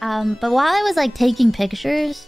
Um, but while I was like taking pictures,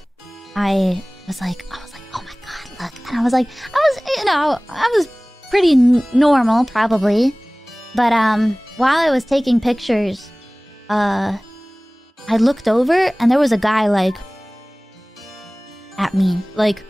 I was like, I was like, oh my god, look! And I was like, I was, you know, I was pretty normal probably, but um, while I was taking pictures, uh, I looked over and there was a guy like at me, like,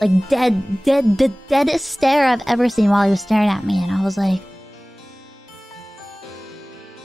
like dead, dead, the deadest stare I've ever seen while he was staring at me, and I was like,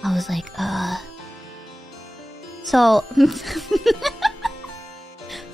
I was like, uh. So,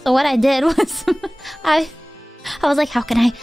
so what I did was, I, I was like, how can I,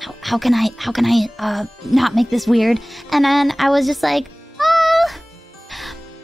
how, how can I, how can I, uh, not make this weird? And then I was just like, oh,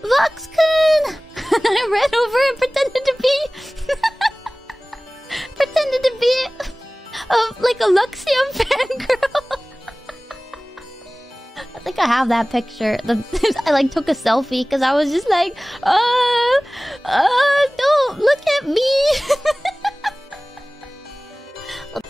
Vox-kun! and I ran over and pretended to be, pretended to be, uh, like a Luxiem fangirl. I think I have that picture. The, I like took a selfie because I was just like, uh, uh, don't look at me.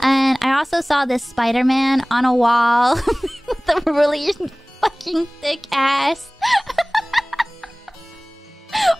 and I also saw this Spider-Man on a wall with a really fucking thick ass.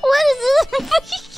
what is this?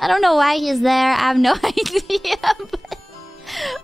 I don't know why he's there. I have no idea.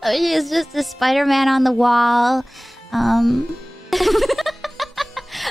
But he's just a Spider-Man on the wall. Um,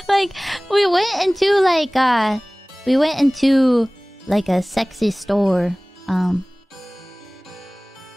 like we went into like uh, we went into like a sexy store. Um,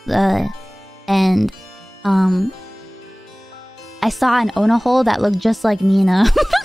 uh, and um, I saw an Ona hole that looked just like Nina.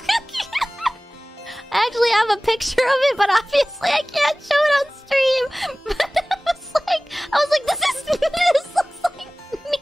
Have a picture of it, but obviously I can't show it on stream. But I was like, I was like, this is this looks like me.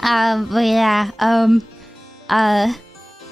um, but yeah, um, uh,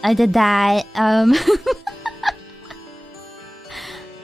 I did that. Um,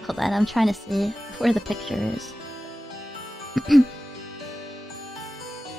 hold on, I'm trying to see where the picture is.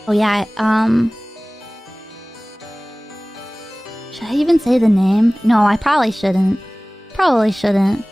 oh yeah, um. Should I even say the name? No, I probably shouldn't. Probably shouldn't.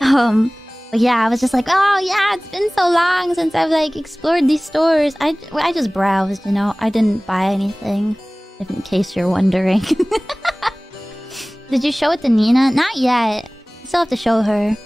Um, but yeah, I was just like, oh yeah, it's been so long since I've like explored these stores. I, I just browsed, you know. I didn't buy anything, in case you're wondering. Did you show it to Nina? Not yet. I still have to show her.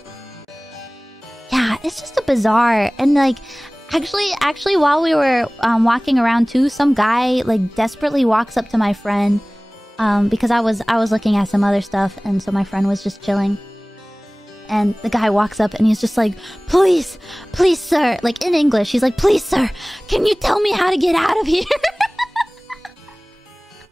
Yeah, it's just a bizarre and like actually actually while we were um, walking around too, some guy like desperately walks up to my friend um, because I was I was looking at some other stuff, and so my friend was just chilling. And the guy walks up and he's just like, "Please, please, sir!" Like in English, he's like, "Please, sir, can you tell me how to get out of here?"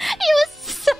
he was so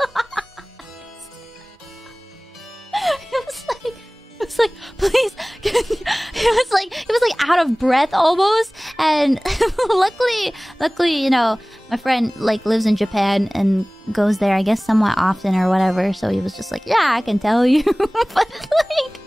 lost. He was like, he was like, "Please, can you?" He was like, he was like out of breath almost. And luckily, luckily, you know, my friend like lives in Japan and goes there, I guess, somewhat often or whatever. So he was just like, "Yeah, I can tell you," but like,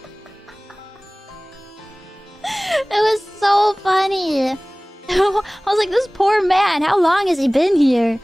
it was so funny. I was like, "This poor man, how long has he been here?"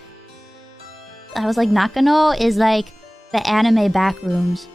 I was like, "Nakano is like the anime back rooms."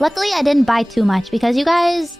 Luckily, I didn't buy too much because you guys,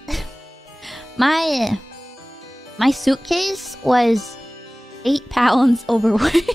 my my suitcase was eight pounds overweight.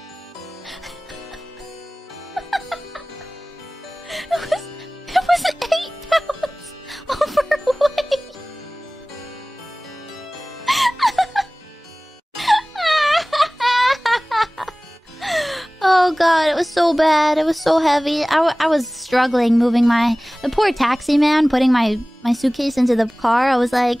God, it was so bad. It was so heavy. I, I was struggling moving my the poor taxi man putting my my suitcase into the car. I was like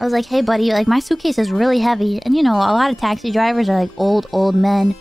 I was like, hey, buddy, like, my suitcase is really heavy. And, you know, a lot of taxi drivers are, like, old, old men.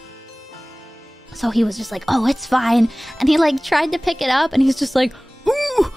So he was just like, oh, it's fine. And he, like, tried to pick it up, and he's just like, ooh,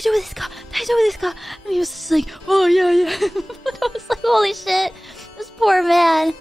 daijoubu desu ka? Daijoubu desu ka? And he was just like, oh, yeah, yeah. I was like, holy shit. This poor man.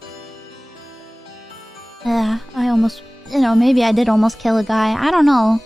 Yeah, I almost, you know, maybe I did almost kill a guy. I don't know.